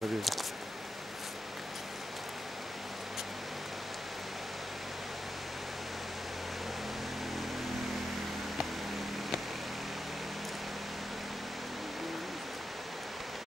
Hadi.